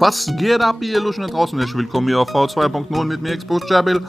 Was geht ab, ihr Luschen da draußen? Herzlich willkommen hier auf V2.0 mit mir, Expo Jabil.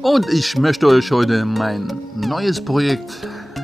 Und ich möchte euch heute mein neues Projekt,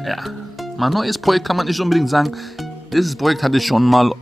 ja, mein neues Projekt kann man nicht unbedingt sagen. Dieses Projekt hatte ich schon mal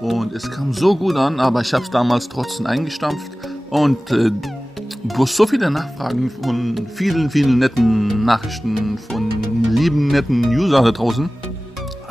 und es kam so gut an, aber ich habe es damals trotzdem eingestampft. Und äh, durch so viele Nachfragen von vielen, vielen netten Nachrichten von lieben, netten Usern da draußen,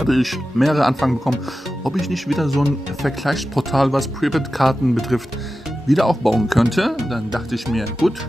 habe ich mehrere Anfragen bekommen, ob ich nicht wieder so ein Vergleichsportal, was Prepaid-Karten betrifft, wieder aufbauen könnte. Dann dachte ich mir, gut,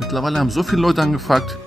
mittlerweile haben so viele Leute angefragt,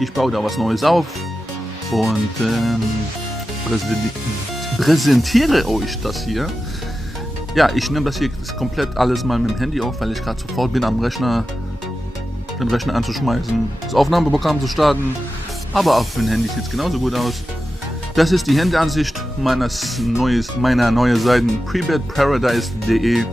ich baue da was Neues auf und ähm, präsentiere euch das hier. Ja, ich nehme das hier komplett alles mal mit dem Handy auf, weil ich gerade faul bin, am Rechner den Rechner anzuschmeißen, das Aufnahmeprogramm zu starten. Aber auf dem Handy sieht es genauso gut aus. Das ist die Handansicht meines neues, meiner neuen Seiten prebedparadise.de.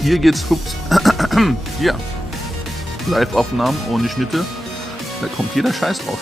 Hier geht's ups, ja, Live-Aufnahmen ohne Schnitte. Da kommt jeder Scheiß drauf.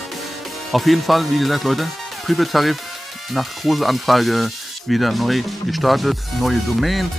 Auf jeden Fall, wie gesagt, Leute, Prepaid-Tarif nach großer Anfrage wieder neu gestartet, neue Domain.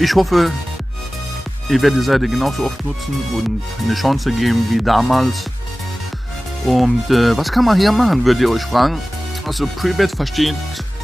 Ich hoffe, ihr werdet die Seite genauso oft nutzen und eine Chance geben wie damals und äh, was kann man hier machen, würdet ihr euch fragen. Also Prebet versteht,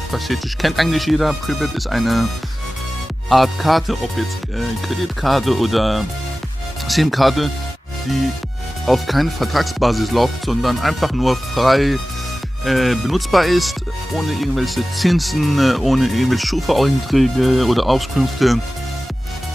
versteht sich, kennt eigentlich jeder. Prebet ist eine Art Karte, ob jetzt äh, Kreditkarte oder SIM-Karte, die auf keine Vertragsbasis läuft, sondern einfach nur frei äh, benutzbar ist, ohne irgendwelche Zinsen, äh, ohne irgendwelche Schufa-Einträge oder Auskünfte,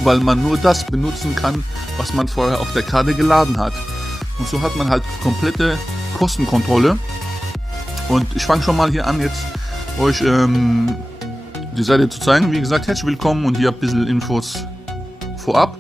weil man nur das benutzen kann, was man vorher auf der Karte geladen hat. Und so hat man halt komplette Kostenkontrolle. Und ich fange schon mal hier an, jetzt euch ähm, die Seite zu zeigen. Wie gesagt, herzlich willkommen und hier ein bisschen Infos vorab.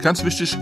Ganz wichtig,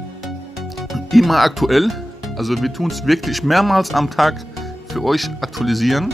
immer aktuell. Also wir tun es wirklich mehrmals am Tag für euch aktualisieren.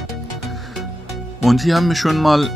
Und hier haben wir schon mal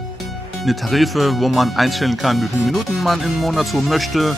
eine Tarife, wo man einstellen kann, wie viele Minuten man im Monat so möchte.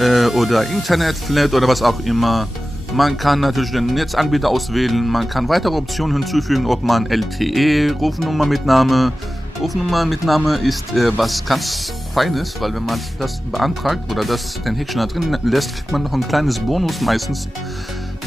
Äh, oder Internet, Flat oder was auch immer. Man kann natürlich den Netzanbieter auswählen, man kann weitere Optionen hinzufügen, ob man LTE, Rufnummermitnahme. Rufnummermitnahme ist äh, was ganz Feines, weil wenn man das beantragt oder das den Häkchen da drin lässt, kriegt man noch ein kleines Bonus meistens.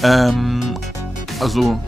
Ähm, also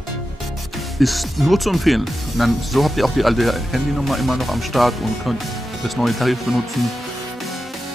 ist nur zu empfehlen. Und dann, so habt ihr auch die alte Handynummer immer noch am Start und könnt das neue Tarif benutzen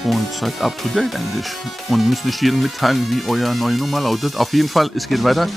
und seid up to date eigentlich. Und müsst nicht jedem mitteilen, wie euer neue Nummer lautet. Auf jeden Fall, es geht weiter.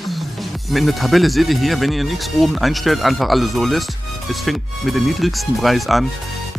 In der Tabelle seht ihr hier, wenn ihr nichts oben einstellt, einfach alles so lässt. Es fängt mit dem niedrigsten Preis an.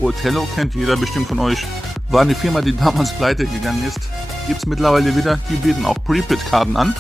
Otello kennt jeder bestimmt von euch. War eine Firma, die damals pleite gegangen ist. Gibt es mittlerweile wieder. Die bieten auch Prepaid-Karten an.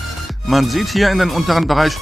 Man sieht hier in den unteren Bereich,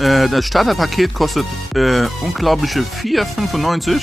äh, das Starterpaket kostet äh, unglaubliche 4,95.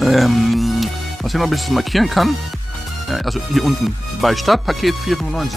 Ähm, mal sehen, ob ich das markieren kann also hier unten bei Startpaket 4,95.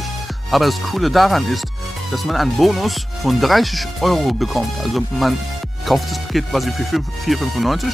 Aber das Coole daran ist, dass man einen Bonus von 30 Euro bekommt. Also man kauft das Paket quasi für 4,95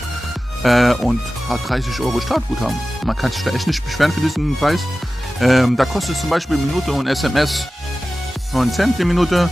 äh, und hat 30 Euro Startguthaben. Man kann sich da echt nicht beschweren für diesen Preis. Ähm, da kostet zum Beispiel Minute und SMS 9 Cent die Minute.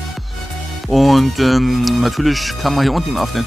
Und ähm, natürlich kann man hier unten auf den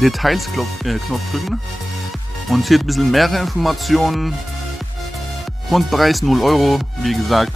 Details-Knopf äh, drücken und sieht ein bisschen mehrere Informationen Grundpreis 0 Euro, wie gesagt,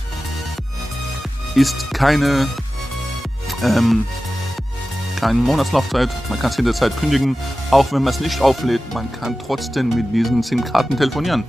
ist keine, ähm, keine Monatslaufzeit. Man kann es jederzeit kündigen, auch wenn man es nicht auflädt. Man kann trotzdem mit diesen SIM-Karten telefonieren.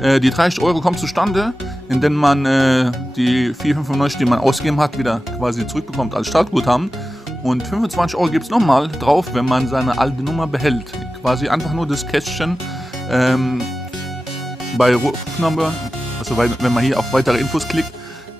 Äh, die 30 Euro kommen zustande, indem man äh, die 4,95, die man ausgegeben hat, wieder quasi zurückbekommt als Startguthaben. Und 25 Euro gibt es nochmal drauf, wenn man seine alte Nummer behält. Quasi einfach nur das Kästchen ähm, bei Rufnummer also wenn man hier auf weitere Infos klickt,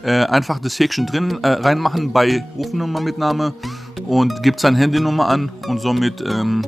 äh, einfach das Häkchen drin äh, reinmachen bei Rufnummermitnahme und gibt seine Handynummer an und somit ähm,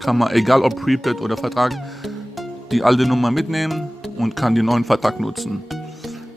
kann man, egal ob Prepaid oder Vertrag, die alte Nummer mitnehmen und kann den neuen Vertrag nutzen.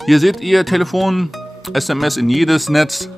Hier seht ihr Telefon, SMS in jedes Netz,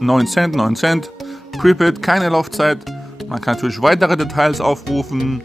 9 Cent, 9 Cent, Prepaid, keine Laufzeit. Man kann natürlich weitere Details aufrufen,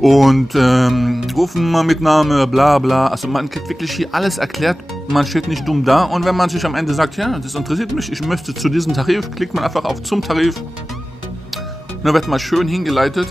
und ähm, Rufnummermitnahme, bla bla. Also man kriegt wirklich hier alles erklärt. Man steht nicht dumm da. Und wenn man sich am Ende sagt, ja, das interessiert mich, ich möchte zu diesem Tarif, klickt man einfach auf zum Tarif. Und dann wird man schön hingeleitet.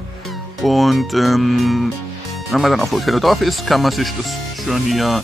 Und ähm, wenn man dann auf Hotel drauf ist, kann man sich das schön hier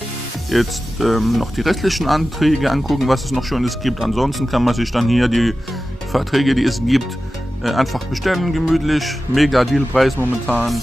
jetzt ähm, noch die restlichen Anträge angucken, was es noch Schönes gibt. Ansonsten kann man sich dann hier die Verträge, die es gibt, äh, einfach bestellen, gemütlich. Mega Dealpreis momentan.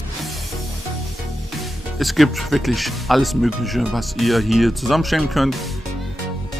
Es gibt wirklich alles Mögliche, was ihr hier zusammenstellen könnt.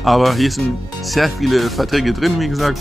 Aber hier sind sehr viele Verträge drin, wie gesagt.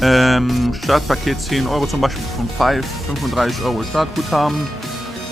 Ähm, Startpaket 10 Euro zum Beispiel von 5, 35 Euro Startguthaben.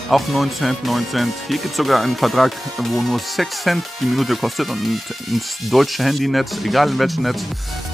Auch 9 Cent, 9 Cent. Hier gibt es sogar einen Vertrag, wo nur 6 Cent die Minute kostet und ins deutsche Handynetz, egal in welchem Netz.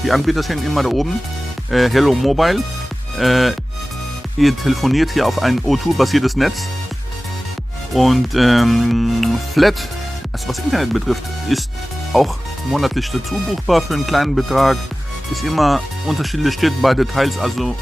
Die Anbieter stehen immer da oben. Äh, Hello Mobile. Äh, ihr telefoniert hier auf ein O2-basiertes Netz. Und ähm, Flat, also was Internet betrifft, ist auch monatlich dazu buchbar für einen kleinen Betrag. Ist immer unterschiedlich, steht bei Details also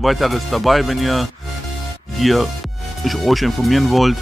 weiteres dabei, wenn ihr hier euch informieren wollt.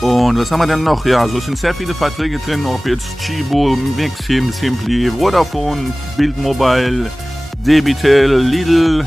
Und was haben wir denn noch? Ja, so sind sehr viele Verträge drin, ob jetzt Chibo, Mixim, Simply, Vodafone, Bild Mobile, Debitel, Lidl,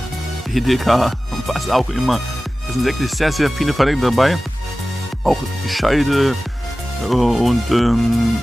EDK, was auch immer. Es sind wirklich sehr, sehr viele Verträge dabei. Auch Scheide äh, und ähm,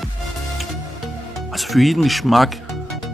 also für jeden Geschmack.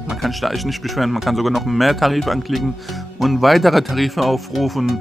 Man kann sich da echt nicht beschweren. Man kann sogar noch mehr Tarife anklicken und weitere Tarife aufrufen.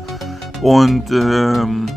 Und ähm,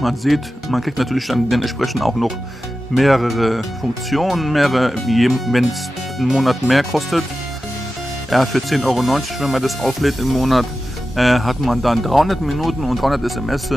man sieht, man kriegt natürlich dann dementsprechend auch noch mehrere Funktionen, mehrere, wenn es einen Monat mehr kostet. Ja, für 10,90 Euro, wenn man das auflädt im Monat, äh, hat man dann 300 Minuten und 300 SMS.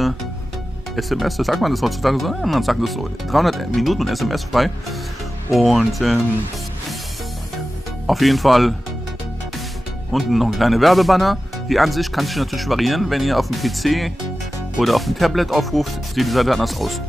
SMS, sagt man das heutzutage so? Ja, man sagt das so. 300 Minuten und SMS frei. Und ähm, auf jeden Fall unten noch ein kleiner Werbebanner. Die Ansicht kann sich natürlich variieren, wenn ihr auf dem PC oder auf dem Tablet aufruft, sieht die Seite anders aus.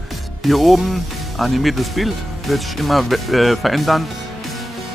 Hier oben animiertes Bild wird sich immer äh, verändern.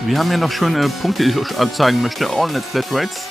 Wir haben hier noch schöne Punkte, die ich euch zeigen möchte. AllNet Flat Rates.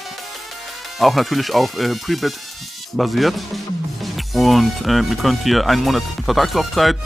Auch natürlich auf äh, Prebit basiert. Und äh, ihr könnt hier einen Monat Vertragslaufzeit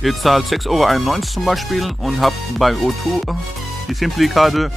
Ihr zahlt 6,91 Euro zum Beispiel und habt bei O2 die Simply-Karte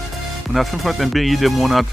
und habt 500 MB jeden Monat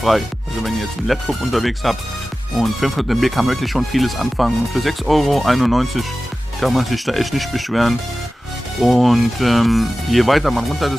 frei. Also wenn ihr jetzt einen Laptop unterwegs habt und 500 MB kann wirklich schon vieles anfangen. Für 6,91 Euro kann man sich da echt nicht beschweren. Und ähm, je weiter man runter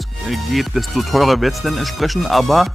geht, desto teurer wird es dann entsprechend, aber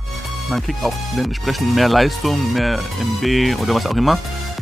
man kriegt auch dann entsprechend mehr Leistung, mehr MB oder was auch immer.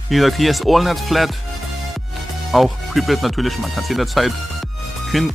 Wie gesagt, hier ist AllNet Flat auch Prepaid natürlich, man kann es jederzeit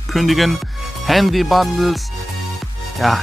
kündigen. Handy-Bundles, ja,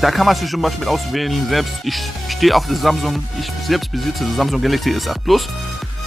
da kann man sich zum Beispiel auswählen. Selbst ich stehe auf der Samsung, ich selbst besitze das Samsung Galaxy S8 Plus.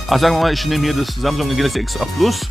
Also sagen wir mal, ich nehme hier das Samsung Galaxy X8 Plus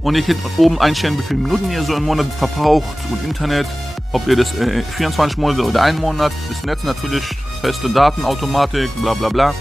und ich hätte oben einstellen, wie viele Minuten ihr so im Monat verbraucht und Internet. Ob ihr das äh, 24 Monate oder einen Monat, das Netz natürlich, feste Datenautomatik, bla bla bla.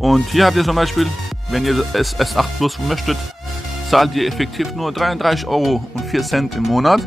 Und hier habt ihr zum Beispiel wenn ihr es S8 Plus möchtet, zahlt ihr effektiv nur 33 Euro und 4 Cent im Monat.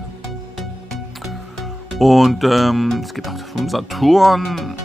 Und ähm, es gibt auch vom Saturn.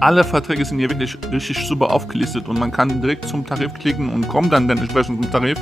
Alle Verträge sind hier wirklich richtig super aufgelistet und man kann direkt zum Tarif klicken und kommt dann den entsprechenden Tarif.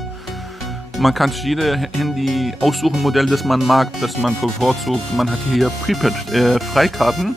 Man kann sich jede Handy aussuchen, Modell, das man mag, das man bevorzugt. Man hat hier Prepaid äh, Freikarten.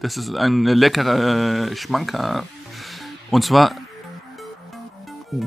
Das ist ein leckerer äh, Schmanker. Und zwar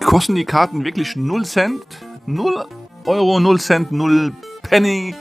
kosten die Karten wirklich 0 Cent, 0 Euro, 0 Cent, 0 Penny,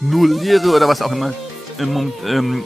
0 Lire oder was auch immer. Ähm, ähm,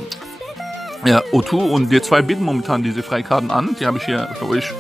ja, O2 und die zwei bieten momentan diese Freikarten an. Die habe ich hier für euch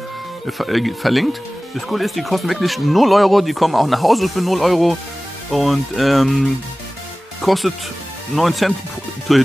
äh, verlinkt. Das Coole ist, die kosten wirklich 0 Euro. Die kommen auch nach Hause für 0 Euro. Und ähm, kostet 9 Cent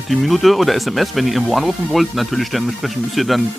die Minute oder SMS, wenn ihr irgendwo anrufen wollt. Natürlich dementsprechend müsst ihr dann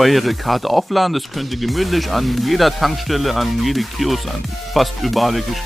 eure Karte aufladen. Das könnt ihr gemütlich an jeder Tankstelle, an jede Kiosk, an fast überall wirklich.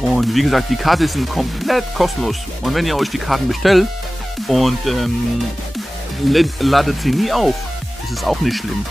Und wie gesagt, die Karte sind komplett kostenlos. Und wenn ihr euch die Karten bestellt und ähm, ladet sie nie auf, ist es auch nicht schlimm.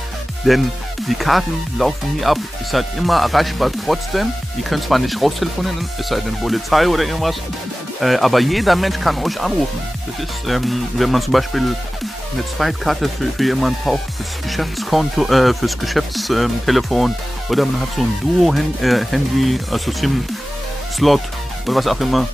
Denn die Karten laufen nie ab. Ihr seid immer erreichbar trotzdem. Ihr könnt zwar nicht raustelefonieren, es sei denn Polizei oder irgendwas. Äh, aber jeder Mensch kann euch anrufen. Das ist, ähm, wenn man zum Beispiel eine Zweitkarte für, für jemanden braucht, fürs Geschäftskonto, äh, fürs Geschäftstelefon ähm, oder man hat so ein Duo-Handy, äh, also SIM-Slot oder was auch immer.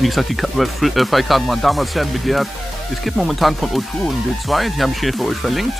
Wie gesagt, die äh, Freikarten waren damals sehr begehrt. Es gibt momentan von O2 und D2, die habe ich hier für euch verlinkt.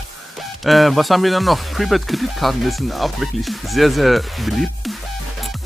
Äh, was haben wir dann noch? Prepaid-Kreditkarten, die sind auch wirklich sehr, sehr beliebt.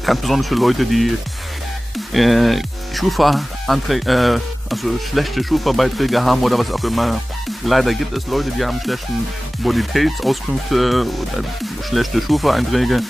Ganz besonders für Leute, die äh, Schufa-Anträge, äh, also schlechte Schufa-Beiträge haben oder was auch immer. Leider gibt es Leute, die haben schlechten Bonitätsauskünfte oder schlechte Schufa-Einträge.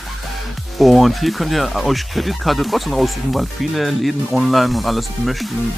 Und hier könnt ihr euch Kreditkarte trotzdem raussuchen, weil viele Läden online und alles möchten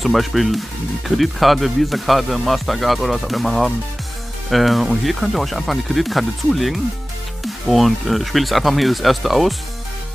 zum Beispiel Kreditkarte, Visa-Karte, Mastercard oder was auch immer haben. Äh, und hier könnt ihr euch einfach eine Kreditkarte zulegen. Und äh, ich wähle jetzt einfach mal hier das erste aus.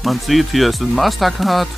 Man sieht, hier ist ein Mastercard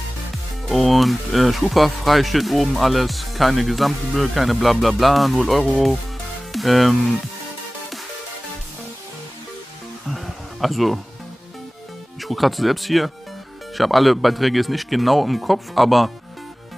und äh, Schufa-frei steht oben alles. Keine Gesamtgebühr, keine bla bla bla, 0 Euro. Ähm, also, ich gucke gerade selbst hier. Ich habe alle Beiträge jetzt nicht genau im Kopf, aber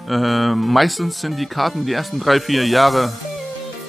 äh, meistens sind die Karten die ersten drei, vier Jahre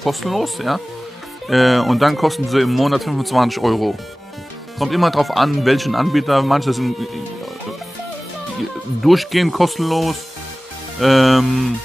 kostenlos, ja. Äh, und dann kosten sie im Monat 25 Euro. Kommt immer drauf an, welchen Anbieter. Manche sind durchgehend kostenlos. Ähm,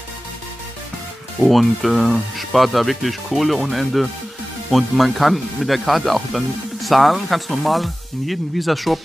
und äh, spart da wirklich Kohle ohne Ende. Und man kann mit der Karte auch dann zahlen, ganz normal in jedem Visa-Shop.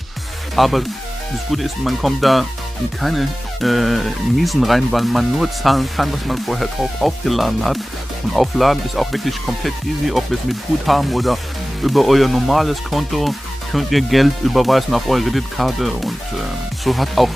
Aber das Gute ist, man kommt da in keine äh, Miesen rein, weil man nur zahlen kann, was man vorher drauf aufgeladen hat. Und aufladen ist auch wirklich komplett easy, ob es mit Guthaben oder über euer normales Konto könnt ihr Geld überweisen auf eure Kreditkarte und äh, so hat auch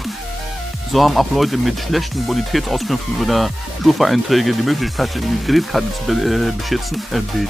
so haben auch Leute mit schlechten Bonitätsauskünften oder Schufa-Einträge die Möglichkeit, die Kreditkarte zu be äh, beschützen. Äh, be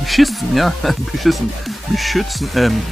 beschissen, ja? beschissen. Beschützen. Ähm,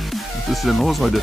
was ist denn los heute?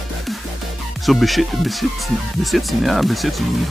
So besitzen, besitzen, ja, besitzen.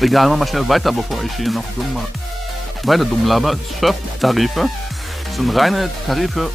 Egal, machen wir schnell weiter, bevor ich hier noch dumm weiter dumm laber. Surf-Tarife sind reine Tarife,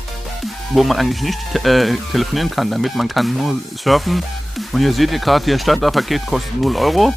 wo man eigentlich nicht äh, telefonieren kann, damit man kann nur surfen. Und hier seht ihr gerade, hier Standardpaket kostet 0 Euro.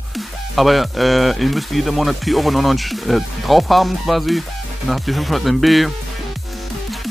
Aber äh, ihr müsst jeden Monat 4,99 Euro äh, drauf haben quasi. Und dann habt ihr 500 MB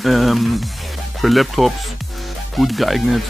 ähm, für Laptops gut geeignet.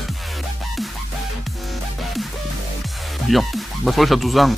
Ja, was soll ich dazu sagen?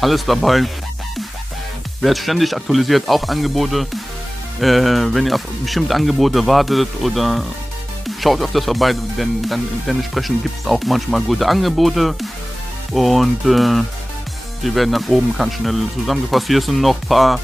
Alles dabei. Wird ständig aktualisiert, auch Angebote. Äh, wenn ihr auf bestimmte Angebote wartet oder schaut öfters vorbei, denn dann dementsprechend gibt es auch manchmal gute Angebote. Und äh, die werden dann oben ganz schnell zusammengefasst. Hier sind noch ein paar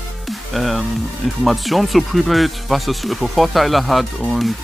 ähm, Informationen zu Prepaid, was es für Vorteile hat. Und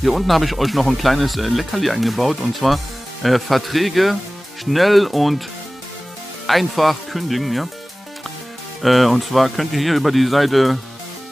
hier unten habe ich euch noch ein kleines äh, Leckerli eingebaut. Und zwar äh, Verträge schnell und einfach kündigen. Ja? Äh, und zwar könnt ihr hier über die Seite,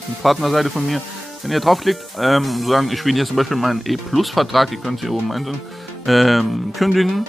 die Partnerseite von mir, wenn ihr draufklickt, ähm, sagen, ich will hier zum Beispiel meinen E-Plus-Vertrag, ihr könnt hier oben einstellen, ähm, kündigen,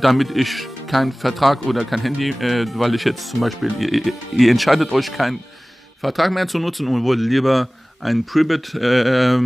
damit ich keinen Vertrag oder kein Handy, äh, weil ich jetzt zum Beispiel, ihr, ihr, entscheidet euch keinen Vertrag mehr zu nutzen und wollt lieber ein Pribit äh,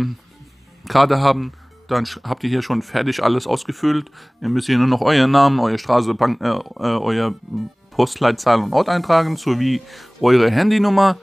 Karte haben, dann habt ihr hier schon fertig alles ausgefüllt. Ihr müsst hier nur noch euren Namen, eure Straße, Bank, äh, äh, euer Postleitzahl und Ort eintragen, sowie eure Handynummer.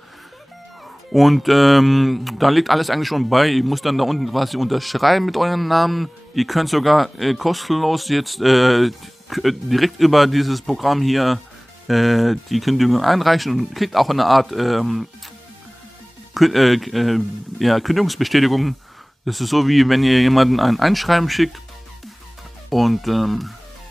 Und ähm, da liegt alles eigentlich schon bei. Ihr müsst dann da unten quasi unterschreiben mit euren Namen. Ihr könnt sogar äh, kostenlos jetzt äh, direkt über dieses Programm hier äh, die Kündigung einreichen und kriegt auch eine Art ähm, äh, äh, ja, Kündigungsbestätigung das ist so wie wenn ihr jemanden ein Einschreiben schickt. Und ähm,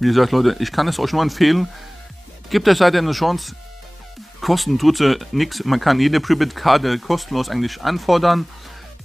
wie gesagt, Leute, ich kann es euch nur empfehlen. Gebt der Seite eine Chance. Kosten tut sie nichts. Man kann jede Prepid-Karte kostenlos eigentlich anfordern.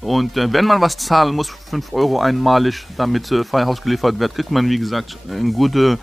Und äh, wenn man was zahlen muss, 5 Euro einmalig, damit äh, frei geliefert wird, kriegt man wie gesagt eine gute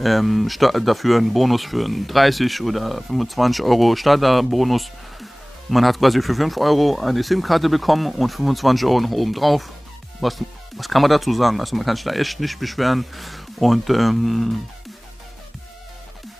ähm, dafür einen Bonus für 30 oder 25 Euro Starterbonus. Man hat quasi für 5 Euro eine SIM-Karte bekommen und 25 Euro noch oben drauf. Was, was kann man dazu sagen? Also man kann sich da echt nicht beschweren. Und ähm,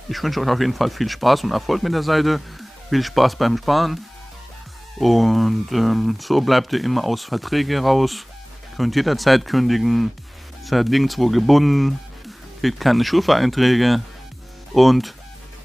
ich wünsche euch auf jeden Fall viel Spaß und Erfolg mit der Seite. Viel Spaß beim Sparen. Und ähm, so bleibt ihr immer aus Verträge raus. Könnt jederzeit kündigen. Seid nirgendwo gebunden. Kriegt keine Schufa-Einträge. Und,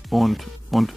und, und.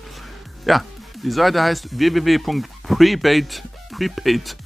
Ja, die Seite heißt www.prepaid, prepaid,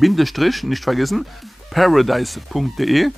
Bindestrich, nicht vergessen, paradise.de.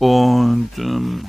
Und ähm,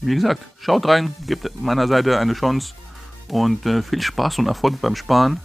wie gesagt, schaut rein, gebt meiner Seite eine Chance und äh, viel Spaß und Erfolg beim Sparen.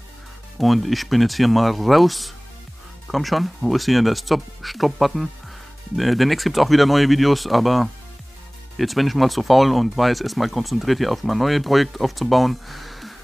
Und ich bin jetzt hier mal raus. Komm schon, wo ist hier der Stop-Button? Äh, demnächst gibt es auch wieder neue Videos, aber jetzt bin ich mal zu faul und war jetzt erstmal konzentriert hier auf mein neues Projekt aufzubauen,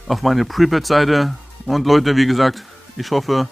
auf meine Prepaid-Seite. Und Leute, wie gesagt, ich hoffe,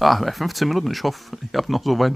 ah, 15 Minuten, ich hoffe, ich habe noch so weit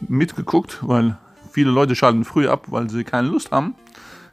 mitgeguckt, weil viele Leute schalten früh ab, weil sie keine Lust haben.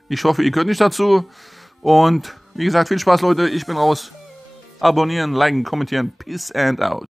Ich hoffe, ihr könnt nicht dazu. Und wie gesagt, viel Spaß, Leute. Ich bin raus. Abonnieren, liken, kommentieren. Peace and out.